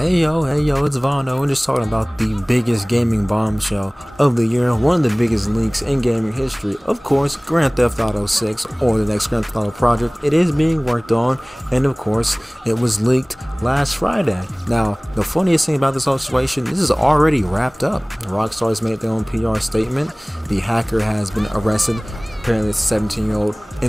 Hey yo, hey yo, it's Vaughndo. We're just talking about the biggest gaming bombshell of the year, one of the biggest leaks in gaming history. Of course, Grand Theft Auto 6 or the next Grand Theft Auto project. It is being worked on, and of course, it was leaked last Friday. Now, the funniest thing about this whole situation, this is already wrapped up. Rockstar has made their own PR statement. The hacker has been arrested. Apparently, it's a 17 year old in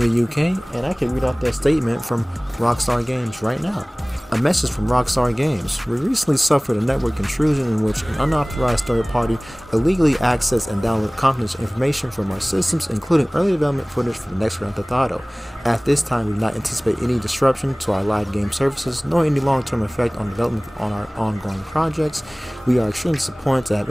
the UK, and I can read off their statement from Rockstar Games right now. A message from Rockstar Games. We recently suffered a network intrusion in which an unauthorized third party illegally accessed and downloaded confidential information from our systems, including early development footage for the next Grand Theft Auto. At this time, we do not anticipate any disruption to our live game services, nor any long-term effect on development on our ongoing projects. We are extremely disappointed to have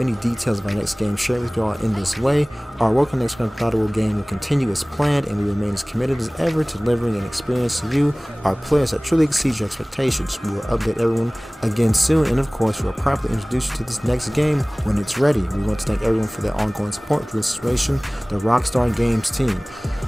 any details of our next game shared with you all in this way. Our work on the next Grand Theft Auto game will continue as planned, and we remain as committed as ever to delivering an experience to you, our players that truly exceeds your expectations. We will update everyone again soon, and of course, we will properly introduce you to this next game when it's ready. We want to thank everyone for their ongoing support through this situation, the Rockstar Games team.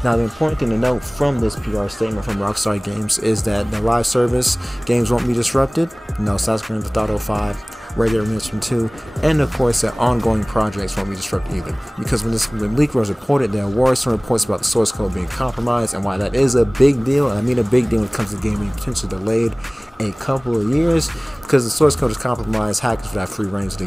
Now, the important thing to note from this PR statement from Rockstar Games is that the live service games won't be disrupted. No, South Grand Theft Auto 5 Red Dead Redemption 2, and of course that ongoing projects won't be disrupted either. Because when this when leak was reported, there were some reports about the source code being compromised, and why that is a big deal, and I mean a big deal when it comes to being potentially delayed a couple of years, because the source code is compromised, hackers would have free range of the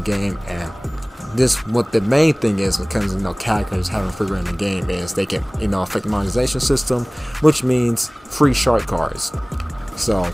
game, and this what the main thing is when it comes to you know characters having free reign in the game is they can you know affect the monetization system, which means free shark cards. So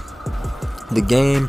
the game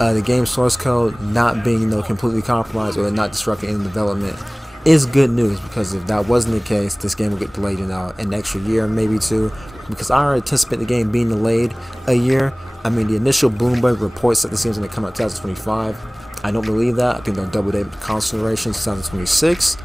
uh, the game source code not being you know completely compromised or not disrupting any development is good news because if that wasn't the case, this game would get delayed you know an extra year, maybe two. Because I anticipate the game being delayed a year. I mean, the initial Bloomberg reports that the game's going to come out 2025. I don't believe that. I think they'll double the console generation 2026,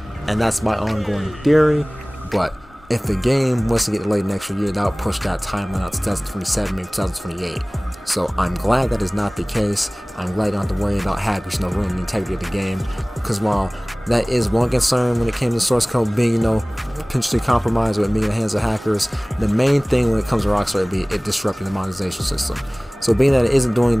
and that's my ongoing theory. But if the game was to get delayed an extra year, that would push that timeline out to 2027, maybe 2028. So I'm glad that is not the case. I'm glad I don't have to worry about hackers, you know, ruining the integrity of the game. Because while that is one concern when it came to source code being, you know, potentially compromised with being in the hands of hackers, the main thing when it comes to Rockstar would be it disrupting the monetization system. So being that it isn't doing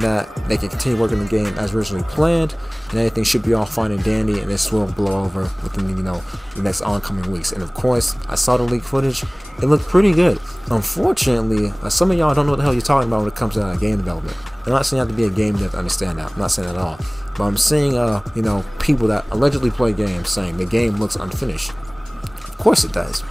that, they can continue working the game as originally planned, and everything should be all fine and dandy, and this will blow over within you know the next oncoming weeks. And of course, I saw the leak footage; it looked pretty good. Unfortunately, uh, some of y'all don't know what the hell you're talking about when it comes to uh, game development. I'm not saying you have to be a game dev to understand that. I'm not saying that at all. But I'm seeing, uh, you know, people that allegedly play games saying the game looks unfinished. Of course it does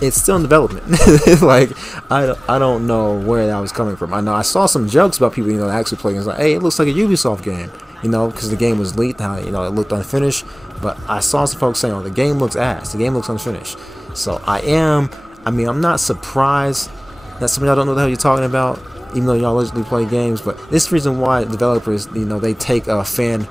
it's still in development. like I, I don't know where that was coming from. I know I saw some jokes about people you know actually playing. It's like, hey, it looks like a Ubisoft game, you know, because the game was leaked. How you know it looked unfinished. But I saw some folks saying, oh, the game looks ass. The game looks unfinished. So I am. I mean, I'm not surprised that some of y'all don't know the hell you're talking about, even though y'all allegedly play games. But this is the reason why developers, you know, they take a fan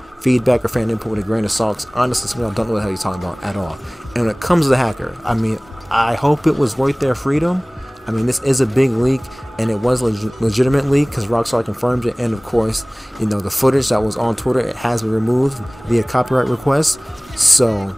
feedback or fan input with a grain of salt. Honestly, some y'all don't know what the hell you're talking about at all. And when it comes to the hacker, I mean, I hope it was worth their freedom. I mean, this is a big leak, and it was leg- legitimate leak because Rockstar confirmed it. And of course, you know the footage that was on Twitter it has been removed via copyright request. So,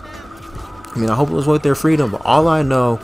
I mean, I hope it was worth their freedom. But all I know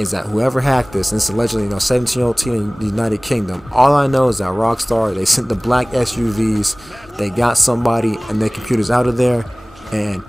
is that whoever hacked this, and it's allegedly you know 17-year-old teen in the United Kingdom. All I know is that Rockstar they sent the black SUVs, they got somebody and their computers out of there, and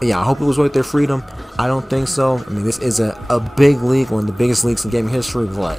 yeah, I hope it was worth their freedom. I don't think so. I mean, this is a, a big leak, one of the biggest leaks in gaming history, but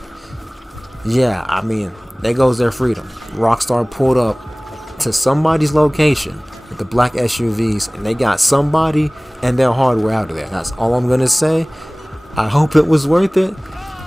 yeah, I mean, there goes their freedom. Rockstar pulled up to somebody's location with the black SUVs, and they got somebody and their hardware out of there. That's all I'm gonna say. I hope it was worth it,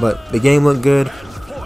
but the game looked good.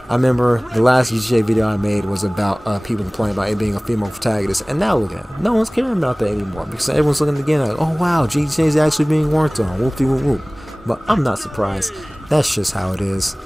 I remember the last GTA video I made was about uh, people complaining about it being a female protagonist, and now look at it. No one's caring about that anymore because everyone's looking again like, oh wow, GTA is actually being worked on. Whoop de whoop whoop. But I'm not surprised. That's just how it is.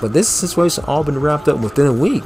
But this situation all been wrapped up within a week.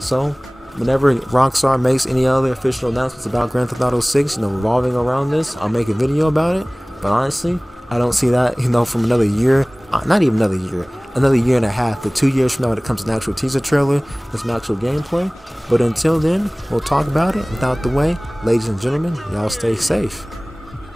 So whenever Rockstar makes any other official announcements about Grand Theft Auto 6, you know, revolving around this, I'll make a video about it. But honestly, I don't see that, you know, from another year, uh, not even another year, another year and a half to two years from now when it comes to an actual teaser trailer and some actual gameplay. But until then, we'll talk about it without the way. Ladies and gentlemen, y'all stay safe.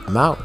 I'm out.